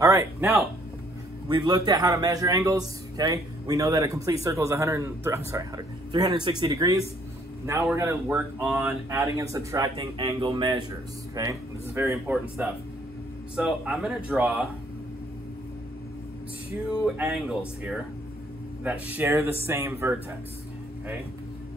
All right, now we've looked at how to measure angles, okay? We know that a complete circle is 100, I'm sorry, 100, 360 degrees. Now we're gonna work on adding and subtracting angle measures, okay? This is very important stuff. So I'm gonna draw two angles here that share the same vertex, okay?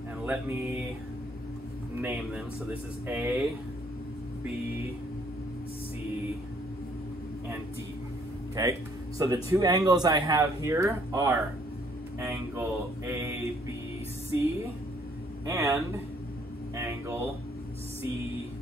And let me name them. So this is A, B, okay? So the two angles I have here are angle ABC and angle CBD,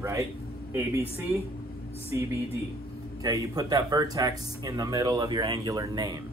right? ABC, CBD. Okay, you put that vertex in the middle of your angular name.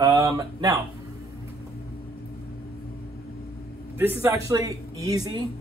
Um, now, this is actually easy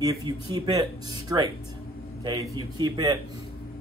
if you keep it straight. Okay, if you keep it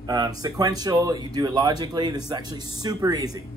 um, sequential, you do it logically, this is actually super easy.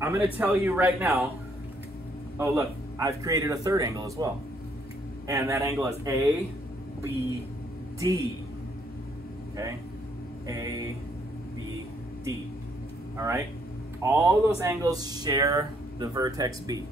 I'm gonna tell you right now, oh look, I've created a third angle as well. And that angle is A, B, D. Okay, A, B, D. All right, all those angles share the vertex B.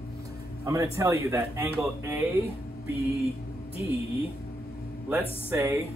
I'm gonna tell you that angle A, B, D, let's say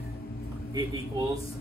it equals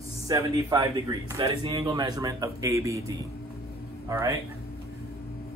75 degrees. That is the angle measurement of ABD. All right?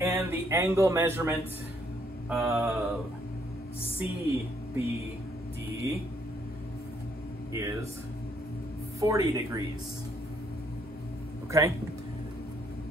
And the angle measurement of CBD is 40 degrees. Okay?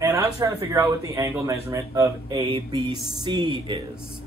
And I'm trying to figure out what the angle measurement of ABC is.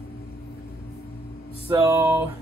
So,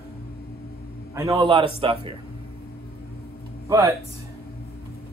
I know a lot of stuff here. But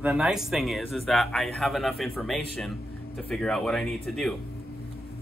the nice thing is, is that I have enough information to figure out what I need to do.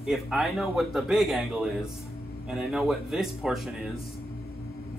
If I know what the big angle is, and I know what this portion is,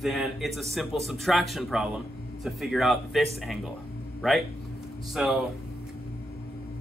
then it's a simple subtraction problem to figure out this angle, right? So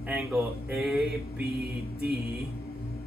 angle ABD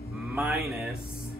minus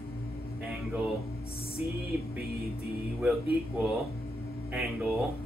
angle CBD will equal angle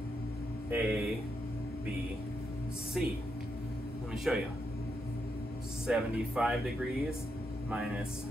ABC. Let me show you. 75 degrees minus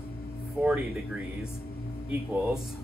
40 degrees equals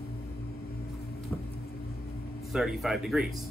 35 degrees.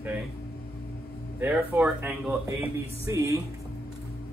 Okay? Therefore, angle ABC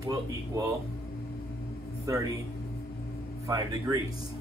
will equal 35 degrees.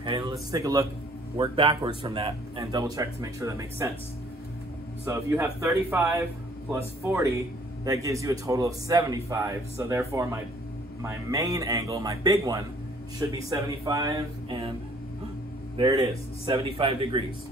Okay, let's take a look, work backwards from that, and double check to make sure that makes sense. So if you have 35 plus 40, that gives you a total of 75. So therefore, my, my main angle, my big one, should be 75, and there it is, 75 degrees.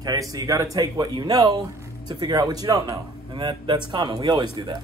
Okay, so you gotta take what you know to figure out what you don't know. And that, that's common, we always do that.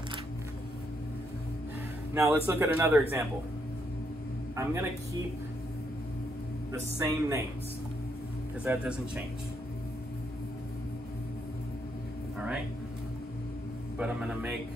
Now let's look at another example. I'm gonna keep the same names, because that doesn't change. All right? But I'm gonna make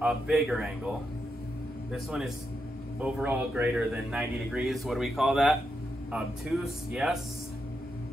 a bigger angle. This one is overall greater than 90 degrees. What do we call that? Obtuse, yes.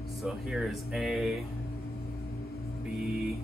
So here is A, B,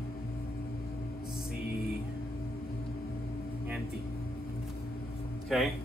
C, and D. Okay?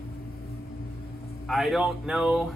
I don't know,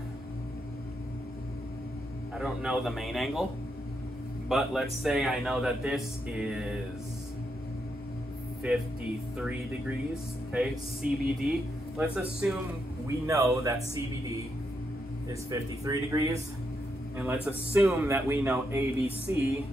I don't know the main angle, but let's say I know that this is 53 degrees, okay, CBD. Let's assume we know that CBD is 53 degrees, and let's assume that we know ABC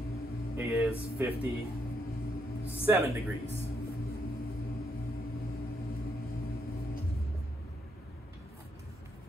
is 57 degrees.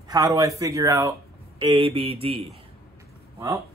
How do I figure out ABD? Well,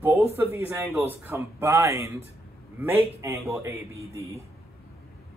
both of these angles combined make angle ABD.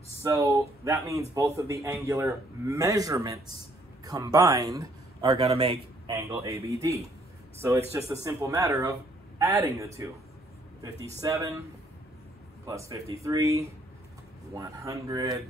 So that means both of the angular measurements combined are going to make angle ABD. So it's just a simple matter of adding the two. 57 plus 53, 100,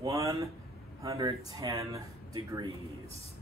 110 degrees.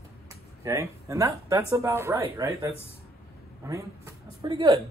Okay, and that that's about right, right? That's, I mean, that's pretty good.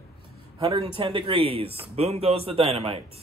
110 degrees. Boom goes the dynamite.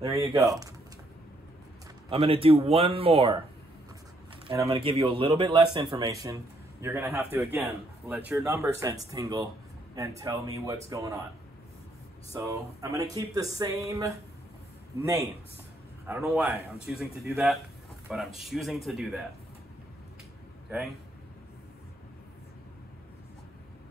There you go. I'm gonna do one more and I'm gonna give you a little bit less information. You're gonna have to, again, let your number sense tingle and tell me what's going on. So I'm gonna keep the same names. I don't know why I'm choosing to do that, but I'm choosing to do that. Okay?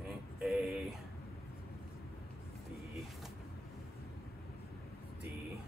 Okay, A, B, D,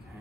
okay.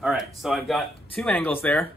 All right, so I've got two angles there.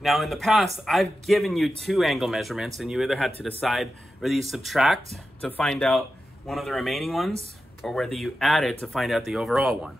Now in the past, I've given you two angle measurements and you either had to decide whether you subtract to find out one of the remaining ones or whether you add it to find out the overall one.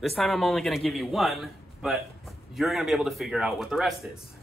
This time I'm only gonna give you one, but you're gonna be able to figure out what the rest is.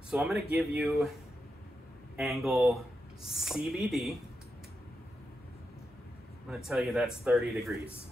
So I'm gonna give you angle CBD. I'm gonna tell you that's 30 degrees.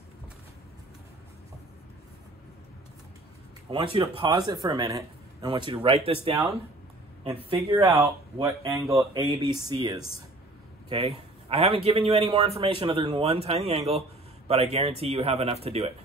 I want you to pause it for a minute and I want you to write this down and figure out what angle ABC is. Okay? I haven't given you any more information other than one tiny angle, but I guarantee you have enough to do it.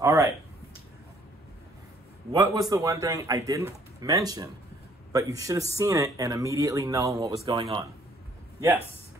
All right. What was the one thing I didn't mention, but you should have seen it and immediately known what was going on? Yes,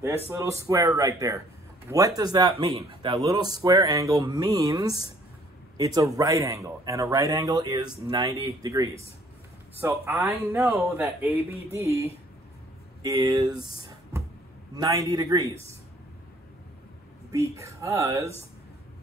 this little square right there. What does that mean? That little square angle means it's a right angle, and a right angle is 90 degrees. So I know that ABD is 90 degrees because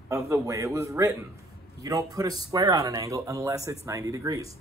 of the way it was written. You don't put a square on an angle unless it's 90 degrees.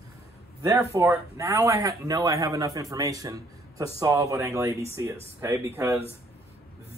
Therefore, now I know I have enough information to solve what angle ABC is, okay? Because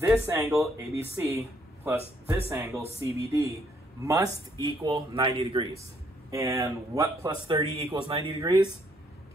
this angle, ABC, plus this angle, CBD, must equal 90 degrees. And what plus 30 equals 90 degrees?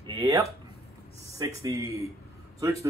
Yep, 60. 60.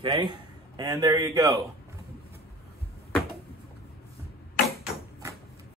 Okay, and there you go.